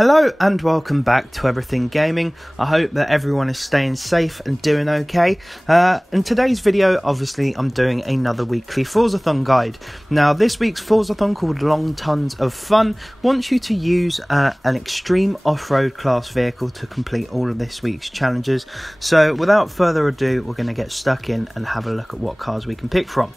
Hello and welcome back to Everything Gaming. I hope that everyone is staying safe and doing okay. Uh, in today's video, obviously, I'm doing another weekly Forzathon guide. Now, this week's Forzathon called Long Tons of Fun wants you to use uh, an extreme off-road class vehicle to complete all of this week's challenges. So, without further ado, we're going to get stuck in and have a look at what cars we can pick from.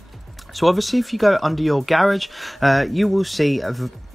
So obviously if you go under your garage, uh, you will see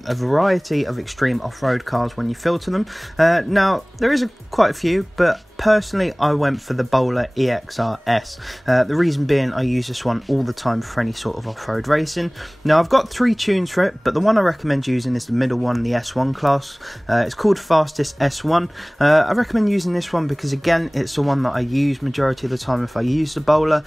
a, variety of extreme off-road cars when you filter them. Uh, now, there is a, quite a few, but personally I went for the Bowler EXR-S. Uh, the reason being I use this one all the time for any sort of off-road racing. Now, I've got three tunes for it, but the one I recommend using is the middle one, the S1 class. Uh, it's called Fastest S1. Uh, I recommend using this one because, again, it's the one that I use majority of the time if I use the Bowler.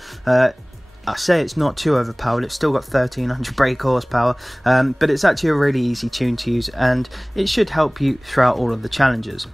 I say it's not too overpowered, it's still got 1300 brake horsepower, um, but it's actually a really easy tune to use and it should help you throughout all of the challenges.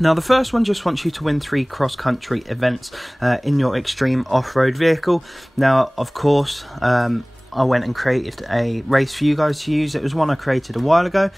Now, the first one just wants you to win three cross country events uh, in your extreme off road vehicle. Now, of course, um, I went and created a race for you guys to use. It was one I created a while ago.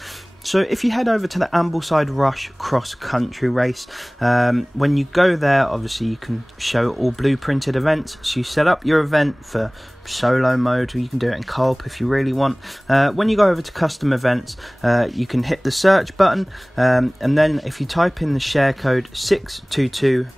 So if you head over to the Ambleside Rush cross country race, um, when you go there, obviously you can show all blueprinted events. So you set up your event for solo mode, or you can do it in co-op if you really want. Uh, when you go over to custom events, uh, you can hit the search button, um, and then if you type in the share code 622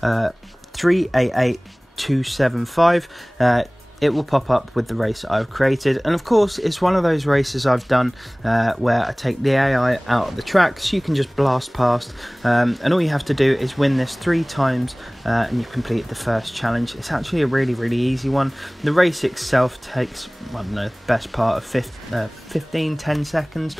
uh, 388 275 uh, it will pop up with the race I've created. And of course, it's one of those races I've done uh, where I take the AI out of the track so you can just blast past. Um, and all you have to do is win this three times uh, and you complete the first challenge. It's actually a really, really easy one. The race itself takes, I don't know, the best part of 15, uh, 15 10 seconds.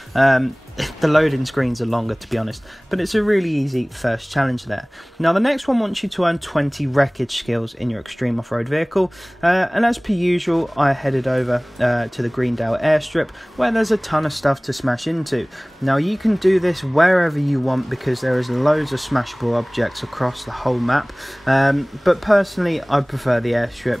Um, the loading screens are longer to be honest, but it's a really easy first challenge there. Now the next one wants you to earn 20 wreckage skills in your extreme off-road vehicle, uh, and as per usual I headed over uh, to the Greendale airstrip where there's a ton of stuff to smash into. Now you can do this wherever you want because there is loads of smashable objects across the whole map, um, but personally I prefer the airstrip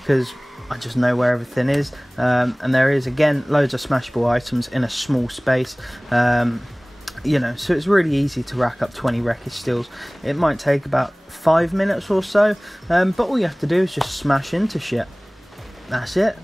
because I just know where everything is. Um, and there is again loads of smashable items in a small space. Um, you know, so it's really easy to rack up 20 wreckage skills. It might take about five minutes or so, um, but all you have to do is just smash into shit. That's it.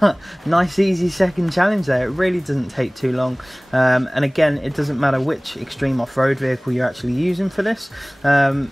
nice, easy second challenge there. It really doesn't take too long. Um, and again, it doesn't matter which extreme off road vehicle you're actually using for this, um,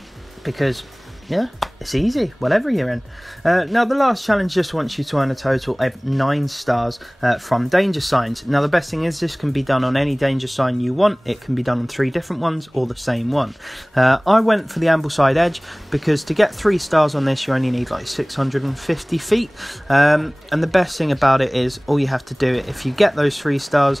because yeah, it's easy, whatever you're in. Uh, now, the last challenge just wants you to earn a total of 9 stars uh, from danger signs. Now, the best thing is this can be done on any danger sign you want. It can be done on three different ones or the same one. Uh, I went for the Ambleside Edge because to get 3 stars on this, you only need like 650 feet. Um, and the best thing about it is all you have to do, it if you get those 3 stars,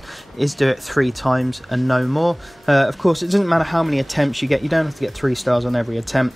is do it 3 times and no more. Uh, of course, it doesn't matter how many attempts you get, you don't have to get 3 stars on every attempt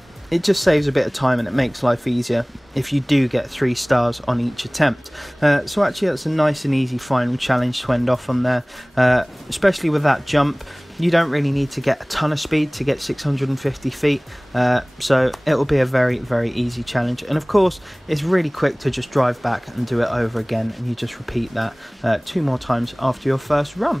it just saves a bit of time and it makes life easier if you do get three stars on each attempt. Uh, so actually that's a nice and easy final challenge to end off on there, uh, especially with that jump. You don't really need to get a ton of speed to get 650 feet, uh, so it will be a very, very easy challenge. And of course, it's really quick to just drive back and do it over again, and you just repeat that uh, two more times after your first run.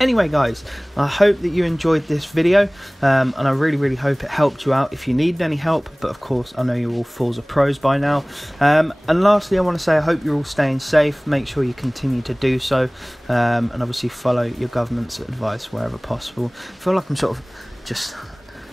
Anyway, guys, I hope that you enjoyed this video, um, and I really, really hope it helped you out if you need any help. But of course, I know you're all fools of pros by now. Um, and lastly, I want to say I hope you're all staying safe. Make sure you continue to do so, um, and obviously follow your government's advice wherever possible. I feel like I'm sort of just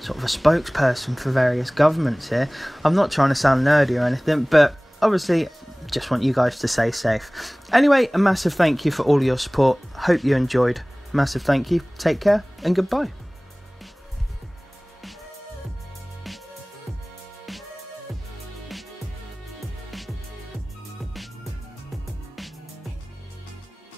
sort of a spokesperson for various governments here. I'm not trying to sound nerdy or anything, but obviously just want you guys to stay safe. Anyway, a massive thank you for all your support. Hope you enjoyed. Massive thank you, take care, and goodbye.